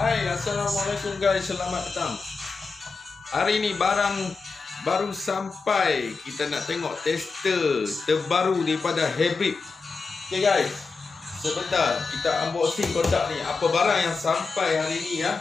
Hai, Assalamualaikum guys. Selamat datang. Hari ni barang baru sampai. Kita nak tengok tester terbaru daripada Hybrid. Okay guys. Sebentar kita unboxing kotak ni. Apa barang yang sampai hari ni ya?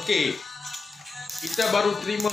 Okay. Kita baru terima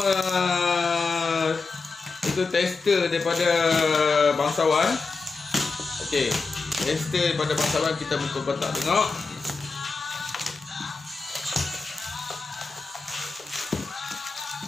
itu tester daripada bangsawan. Okay. Tester daripada bangsawan kita buka kotak tengok.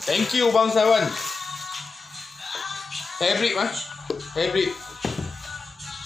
Thank you bangsawan. Hybrid mah. Hybrid.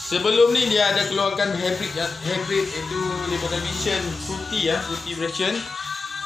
Sebelum ni dia ada keluarkan hybrid ya. Hybrid itu daripada Vision Fruity ya, Fruity version.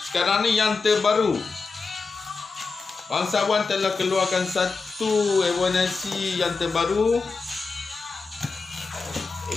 Sekarang ni yang terbaru. Bangsawan telah keluarkan satu evolusi yang terbaru.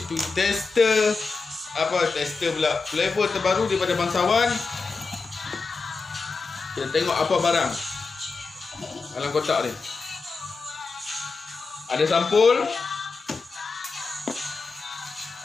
Itu tester apa tester pula flavor terbaru daripada bangsawan. Kita tengok apa barang dalam kotak ni. Ada sampul.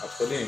Apa ni?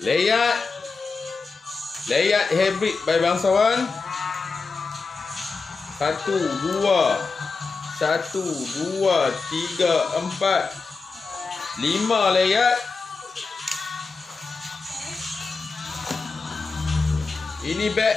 Layout. Layout hybrid by bangsawan. Satu, dua. Satu, dua, tiga, empat. Lima layout. Ini bag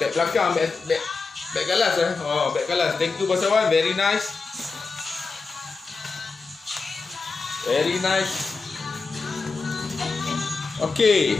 Bag belakang Bag, bag, bag galas eh. Oh bag galas. Thank you bangsawan Very nice. Very nice. Okay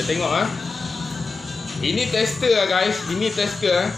Kita tengok ah. Ini tester ah guys. Ini tester ah.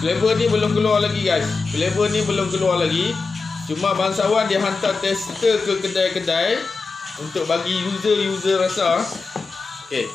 Flavor ni belum keluar lagi guys. Flavor ni belum keluar lagi. Cuma bangsawan dia hantar tester ke kedai-kedai untuk bagi user-user rasa. Okey.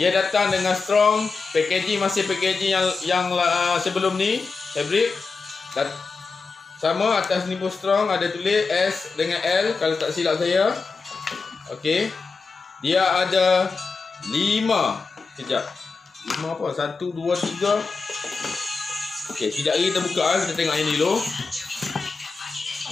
Dia datang dengan strong packaging masih packaging yang yang uh, sebelum ni fabric dan sama atas ni pun strong ada tulis S dengan L kalau tak silap saya. Okey. Dia ada 5 Sekejap. 5 apa? 1, 2, 3 Okey, tidak lagi kita buka ah. Kita tengok ini dulu.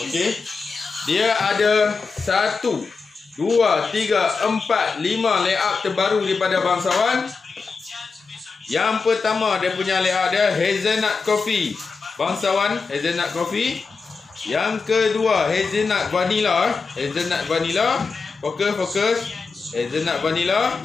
Okey. Dia ada 1 2, 3, 4, 5 layout terbaru daripada bangsawan. Yang pertama dia punya layout dia Hazelnut Coffee. Bangsawan Hazelnut Coffee. Yang kedua Hazelnut Vanilla Hazelnut Vanilla. Fokus, fokus Hazelnut vanilla.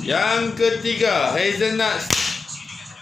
Yang ketiga, hazelnut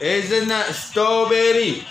hazelnut strawberry.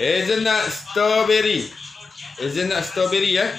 Hazelnut strawberry. Hazelnut strawberry ya.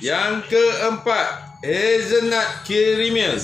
Yang keempat, hazelnut caramel.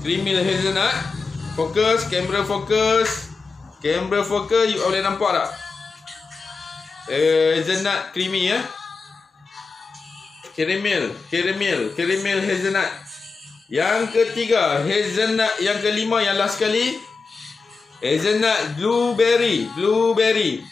Caramel hazelnut. Fokus, kamera fokus. Kamera fokus, you boleh nampak tak? Hazelnut creamy ya. Caramel, caramel, caramel hazelnut. Yang ketiga, hazelnut yang kelima yang last sekali. Hazelnut blueberry, blueberry.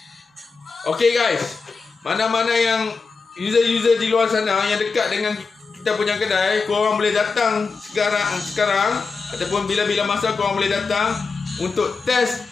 Okay guys, mana-mana yang user-user di luar sana yang dekat dengan kita punya kedai, korang boleh datang sekarang sekarang ataupun bila-bila masa korang boleh datang untuk test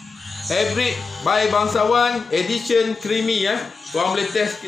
hybrid by bangsawan edition creamy ya. Korang boleh test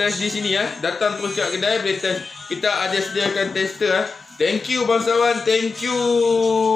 test di sini ya. Datang terus kat kedai boleh test. Kita ada sediakan tester ya. Thank you bangsawan. Thank you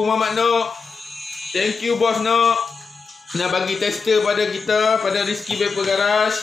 Muhammad Nok. Thank you bos Nok. Nak bagi tester pada kita pada Rizky Paper Garage.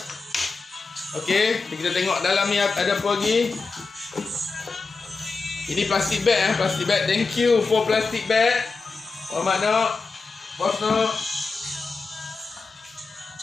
Okey, kita tengok dalam ni ada apa lagi. Ini plastik bag eh, plastik bag. Thank you for plastic bag. Muhammad Nok. Bos Nok.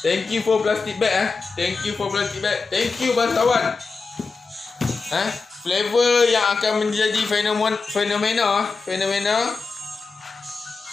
Thank you for plastic bag eh. Thank you for plastic bag. Thank you bangsawan. Eh? Flavor yang akan menjadi fenomena fenomena fenomena.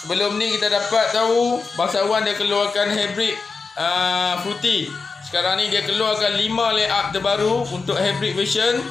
Sebelum ni kita dapat tahu bangsawan dia keluarkan hybrid uh, fruity. Sekarang ni dia keluarkan 5 layout terbaru untuk hybrid version.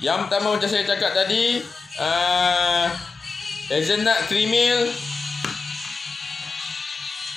Yang pertama macam saya cakap tadi uh, hazelnut creamy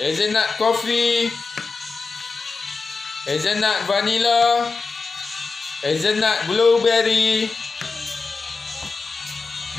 hazelnut coffee hazelnut vanilla hazelnut blueberry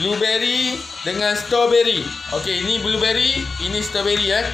blueberry dengan strawberry. Okey, ini blueberry, ini strawberry eh.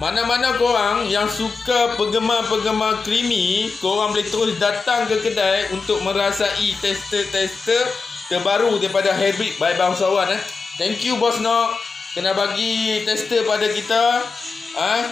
Mana-mana korang yang suka penggemar-penggemar creamy, korang boleh terus datang ke kedai untuk merasai tester-tester terbaru daripada Hybrid by Bangsawan eh. Thank you Bos Nok. Kena bagi tester pada kita. Ah,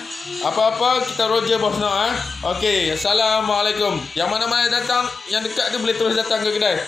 apa-apa kita roger Bos Nok ah. Okey, assalamualaikum. Yang mana-mana datang, yang dekat tu boleh terus datang ke kedai.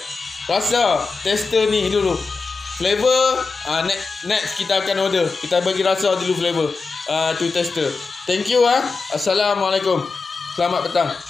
Rasa tester ni dulu. Flavor uh, next, next kita akan order. Kita bagi rasa dulu flavor uh, to tester. Thank you ah. Assalamualaikum. Selamat petang.